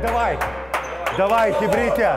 давай. Давай, хибрите.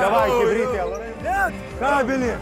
Давай, хибрите. Кабели.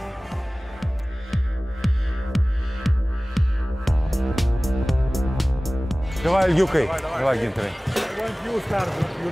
Давай, Юкой. Давай, Гинтерой.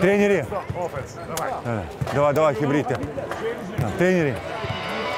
Тренеры. Давай, давай, хибрите. Тренеры.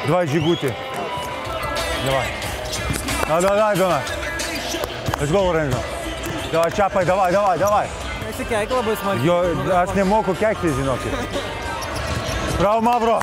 Два Жигути. Давай. Давай, давай, давай. Let's go, Lorenzo. Давай, чапай, давай, давай, давай. Nesikeik labai smarkiai. Jo, aš nemoku keikti, žinokit. Bravo, Mavro.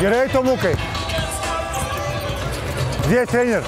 Gerai, Tomukai. Где тренер?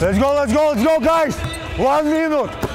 Let's go, let's go, let's go, guys. One minute.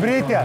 Chebrytė.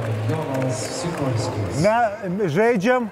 Mes žaidžiam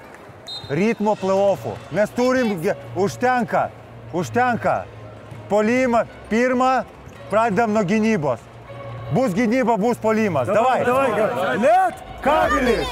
ritmo playoffų. Mes turim, užtenka, užtenka. Polymą, pirmą, pradedam nuo gynybos. Bus gynyba, bus polimas. Davai. Davai. Davai. Net kabelis.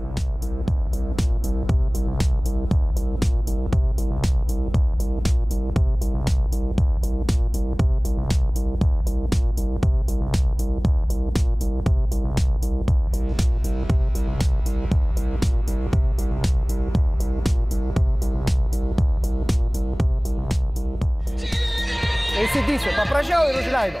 Įsidysiu, paprašiau ir užleidau.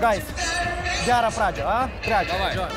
Guys, gerą pradžią, a? Trečią.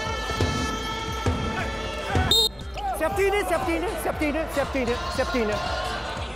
Septyni, septyni, septyni, septyni, septyni.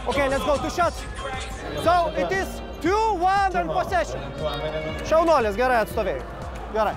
Okay, let's go to shots. So it is 2-1 and possession. Šaunuolis, gerai atstovėjai. Gerai.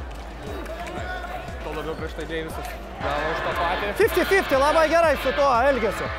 Tuo labiau prieš tai Deivisas gavo už tą patį. 50-50, labai gerai su tuo elgesiu.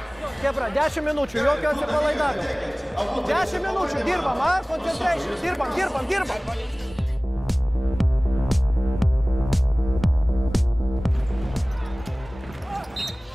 Kebra, 10 minučių, jokio atsipalaidavimo. 10 minučių, dirbam, a? Concentration, dirbam, dirbam, dirbam.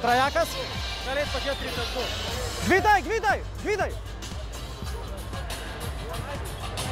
Trajakas? Galėt pažiūrėti 3 taškus. Gvidai, Gvidai, Gvidai.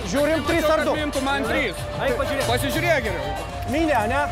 Žiūrim 3 ar 2. Priimtų man 3. Eik pažiūrėk. Pasižiūrėk geriau. Minė, ne?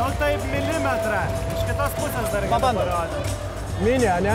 Nu taip milimetrą. Iš kitos pusės dar Pabandom. parodė. Minė, ne?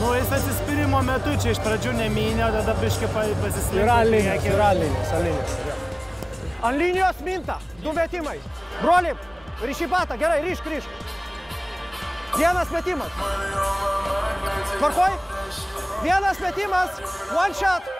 Nu jis atsispyrimo metu čia iš pradžių nemynė, o tada biškai pasislinkė. Yra linijos, yra linijos, ant linijos. Ant linijos minta, du metimai. Broli, ryšybata, gerai, ryšk, ryšk. Vienas metimas. Tvarkoj? Vienas metimas, one shot.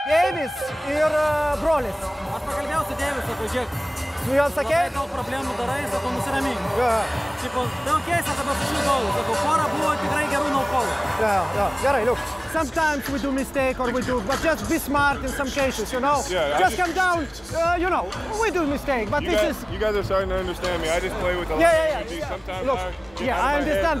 Deivis ir uh, brolis. Aš pakalbėjau su Deivisu, pažiūrėk, Su juo sakė? daug problemų darai, sakau, nusiramink. Jo, Tipo, daug keista, dabar su šių golų. Sakau, pora buvo tikrai gerų naukolų. jo, jo, gerai, look. Sometimes we do mistake or we do, but just be smart in some cases, you know? Yeah, just just- come down, uh, you know, we do mistake, but You this guys, is... you guys are starting to understand me. I just play with a lot Yeah, of yeah, energy. yeah. Sometimes Look, I yeah, I understand,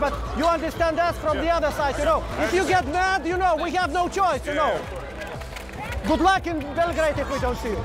head. but you understand us from the other side, you know. If you get mad, you know, we have no choice, you Yeah, know. of course. Good luck in Belgrade if we don't see you.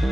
Gal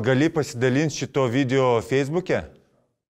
gali pasidalinti šito video Facebook'e?